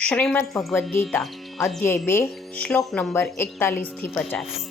શ્રીમદ ભગવદ્ ગીતા, અધ્યાય બે, શ્લોક નંબર એકતાલીસથી પચાસ.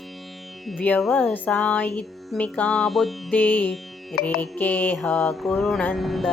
વ્યવસાયિત્મિકા બુદ્ધિ, રેકેહ કુરુનંદન,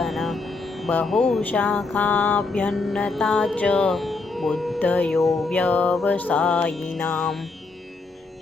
બહુશાખાભ્યન્નતા ચ, બુદ્ધયો વ્યવસાયિનામ.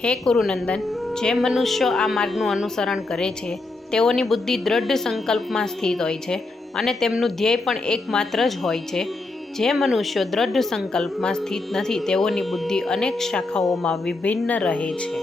હે કુરુનંદન, જે મનુષ્યો આ માર્ગનું અનુસરણ કરે છે, તેઓની બુદ્ધિ દ્રઢ સંકલ્પમાં સ્થિત હોય છે અને તેમનું ધ્યેય પણ એકમાત્ર જ હોય છે. જે મનુષ્યો દ્રઢ સંકલ્પમાં સ્થિત નથી, તેઓની બુદ્ધિ અનેક શાખાઓમાં વિભિન્ન રહે છે.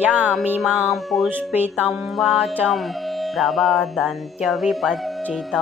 યામિમાં પુષ્પિતમ વાચમ પ્રવાદંત્ય વિપચ્ચિત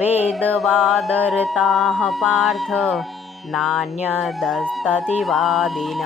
વેદવાદરતા પાર્થ નાન્યદસ્તતિવાદિનઃ.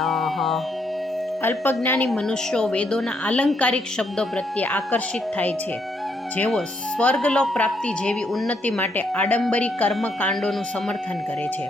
અલ્પજ્ઞાની મનુષ્યો વેદોના આલંકારિક શબ્દો પ્રત્યે આકર્ષિત થાય છે. જેઓ સ્વર્ગલોક પ્રાપ્તિ જેવી ઉન્નતિ માટે આડંબરી કર્મકાંડોનું સમર્થન કરે છે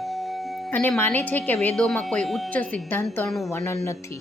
અને માને છે કે વેદોમાં કોઈ ઉચ્ચ સિદ્ધાંતોનું વર્ણન નથી.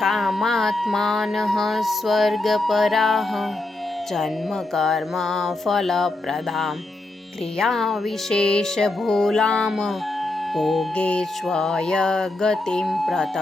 કામાત્માન સ્વર્ગપરાહ જન્મ કર્મ ફલપ્રદામ ક્રિયા વિશેષ ભૂલામ ભોગેશ્વય ગતિમ પ્રત.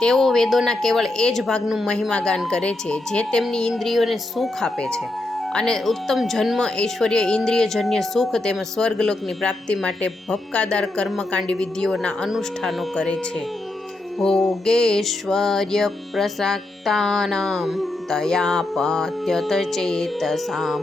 તેઓ વેદોના કેવળ એ જ ભાગનું મહિમાગાન કરે છે જે તેમની ઇન્દ્રિયોને સુખ આપે છે. અને ઉત્તમ જન્મ, ઐશ્વર્ય ઇન્દ્રિયજન્ય સુખ તેમજ સ્વર્ગલોકની પ્રાપ્તિ માટે ભપકાદાર કર્મકાંડી વિધિઓના અનુષ્ઠાનો કરે છે. ભોગેશ્વર્ય પ્રસક્તાનામ તયાપત્યત ચેતસામ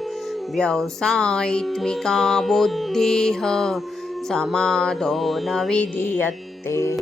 વ્યવસાયિત્મિકા બુદ્ધિ સમાધો ન વિધિયતે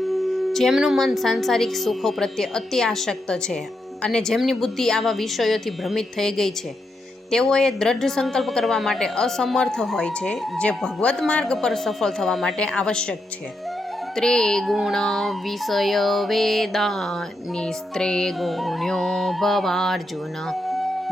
જેમનું મન સાંસારિક સુખો પ્રત્યે અતિ આસક્ત છે અને જેમની બુદ્ધિ આવા વિષયોથી ભ્રમિત થઈ ગઈ છે તેઓએ દ્રઢ સંકલ્પ કરવા માટે અસમર્થ હોય છે, જે ભગવત માર્ગ પર સફળ થવા માટે આવશ્યક છે. ત્રેગુણ વિષય વેદા નિસ્ત્રે ગુણ્યો ભવાર્જુન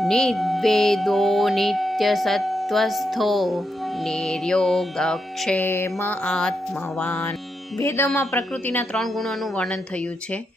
નિદ્વેદો નિત્ય સત્વસ્થો નિર્યોગક્ષેમ આત્મવાન. વેદોમાં પ્રકૃતિના ત્રણ ગુણોનું વર્ણન થયું છે.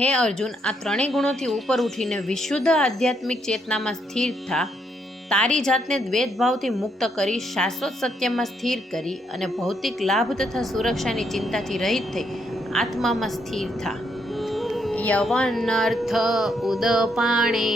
હે અર્જુન, આ ત્રણેય ગુણોથી ઉપર ઉઠીને વિશુદ્ધ આધ્યાત્મિક ચેતનામાં સ્થિર થા. તારી જાતને દ્વેદભાવથી મુક્ત કરી, શાશ્વત સત્યમાં સ્થિર કરી અને ભૌતિક લાભ તથા સુરક્ષાની ચિંતાથી રહિત થઈ, આત્મામાં સ્થિર થા. યવનર્થ ઉદપાણે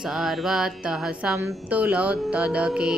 સર્વતઃ સમતુલોત્તદકે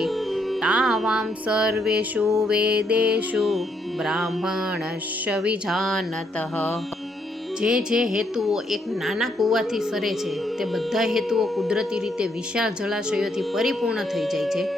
તાવામ સર્વેષુ વેદેશુ બ્રાહ્મણશ વિજાનતઃ. જે જે હેતુઓ એક નાના કૂવાથી સરે છે, તે બધા હેતુઓ કુદરતી રીતે વિશાળ જળાશયોથી પરિપૂર્ણ થઈ જાય છે.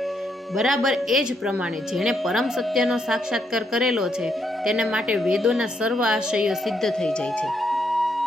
બરાબર એ જ પ્રમાણે જેણે પરમ સત્યનો સાક્ષાત્કાર કરેલો છે, તેને માટે વેદોના સર્વ આશયો સિદ્ધ થઈ જાય છે.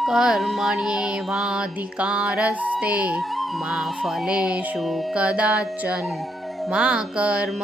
કર્મણ્યેવાધિકારસ્તે મા ફલેશુ કદાચન, મા કર્મ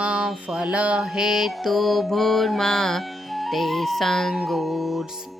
ફલ હેતુ ભૂર્મા તે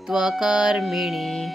સંગોસ્ત્વકર્મિણી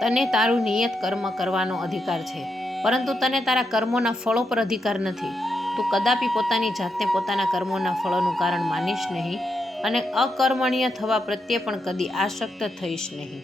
તને તારું નિયત કર્મ કરવાનો અધિકાર છે, પરંતુ તને તારા કર્મોના ફળો પર અધિકાર નથી. તું કદાપી પોતાની જાતને પોતાના કર્મોના ફળોનું કારણ માનીશ નહીં અને અકર્મણીય થવા પ્રત્યે પણ કદી આસક્ત થઈશ નહીં.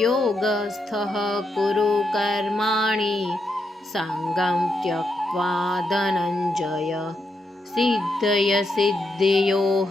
યોગસ્થ કુરુ કર્માણી સાંગમ ત્યક્વા ધનંજય. સિદ્ધય સિદ્ધિયો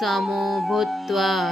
સમો ભૂત્વા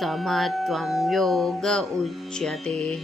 સમત્વમ યોગ ઉચ્યતે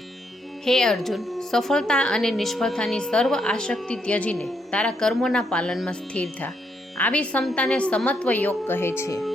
હે અર્જુન સફળતા અને નિષ્ફળતાની સર્વ આસક્તિ ત્યજીને તારા કર્મોના પાલનમાં સ્થિર થા. આવી સમતાને સમત્વ યોગ કહે છે.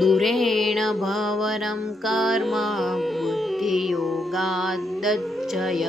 દુરેણ ભવરમ કર્મ બુદ્ધિયોગાદજય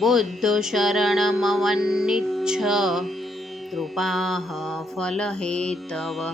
બુદ્ધો શરણમવન્નિચ્છ. ફલ ફલહેતવ.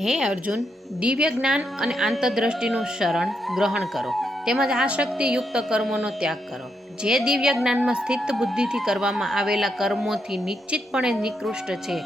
હે અર્જુન, દિવ્ય જ્ઞાન અને આંતરદ્રષ્ટિનું શરણ ગ્રહણ કરો. તેમજ આશક્તિયુક્ત કર્મોનો ત્યાગ કરો. જે દિવ્ય જ્ઞાનમાં સ્થિત બુદ્ધિથી કરવામાં આવેલા કર્મોથી નિશ્ચિતપણે નિકૃષ્ટ છે,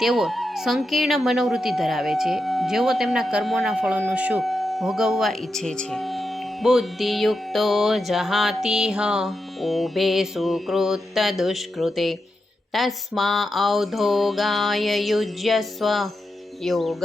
તેઓ સંકીર્ણ મનોવૃત્તિ ધરાવે છે, જેઓ તેમના કર્મોના ફળોનું સુખ ભોગવવા ઈચ્છે છે. બુદ્ધિયુક્તો જહાતિહ ઓબે સુકૃત દુષ્કૃતે. તસ્મા અવધોગાય યુજ્યસ્વ યોગ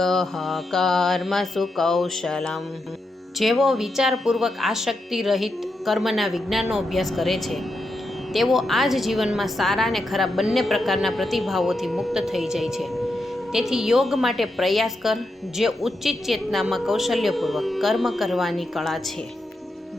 કર્મસુ કૌશલમ જેવો વિચારપૂર્વક આશક્તિ રહિત કર્મના વિજ્ઞાનનો અભ્યાસ કરે છે તેઓ આ જ જીવનમાં સારા અને ખરાબ બંને પ્રકારના પ્રતિભાવોથી મુક્ત થઈ જાય છે. તેથી યોગ માટે પ્રયાસ કર, જે ઉચિત ચેતનામાં કૌશલ્યપૂર્વક કર્મ કરવાની કળા છે.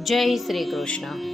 જય શ્રી કૃષ્ણ.